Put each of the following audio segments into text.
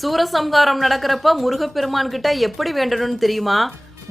சூரசம்ஹாரம் நடக்கிறப்ப முருகப்பெருமான் கிட்ட எப்படி வேண்டணும்னு தெரியுமா?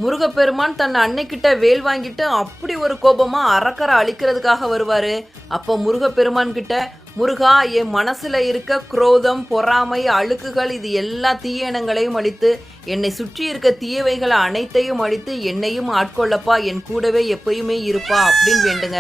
முருகப்பெருமான் தன் அன்னைக்கிட்ட வேல் வாங்கிட்டு அப்படி ஒரு கோபமா அறக்கரை அழிக்கிறதுக்காக வருவாரு. அப்போ முருகப்பெருமான் கிட்ட முருகா என் மனசுல இருக்க குரோதம் பொறாமை அழுக்குகள் இது எல்லா தீயணங்களையும் அழித்து என்னை சுற்றி இருக்க தீயவைகளை அனைத்தையும் அழித்து என்னையும் ஆட்கொள்ளப்பா என் கூடவே எப்பயுமே இருப்பா அப்படின்னு வேண்டுங்க.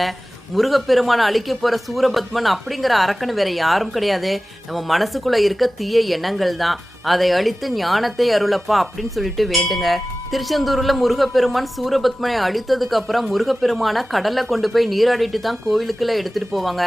முருகப்பெருமானை அழிக்க போகிற சூரபத்மன் அப்படிங்கிற அரக்கன் வேற யாரும் கிடையாது. நம்ம மனசுக்குள்ளே இருக்க தீய எண்ணங்கள் தான். அதை அழித்து ஞானத்தை அருளப்பா அப்படின்னு சொல்லிட்டு வேண்டுங்க. திருச்செந்தூர்ல முருகப்பெருமான் சூரபத்மனை அழித்ததுக்கு அப்புறம் முருகப்பெருமானை கடல்ல கொண்டு போய் நீராடிட்டு தான் கோவிலுக்குள்ள எடுத்துட்டு போவாங்க.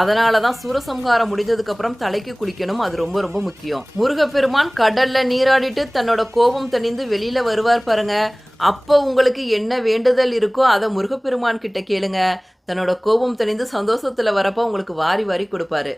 அதனால தான் சூரசம்ஹாரம் முடிஞ்சதுக்கு அப்புறம் தலைக்கு குளிக்கணும். அது ரொம்ப ரொம்ப முக்கியம். முருகப்பெருமான் கடல்ல நீராடிட்டு தன்னோட கோபம் தணிந்து வெளியில வருவார் பாருங்க. அப்போ உங்களுக்கு என்ன வேண்டுதல் இருக்கோ அதை முருகப்பெருமான் கிட்ட கேளுங்க. தன்னோட கோபம் தெளிந்து சந்தோஷத்தில் வரப்போ உங்களுக்கு வாரி வாரி கொடுப்பாரு.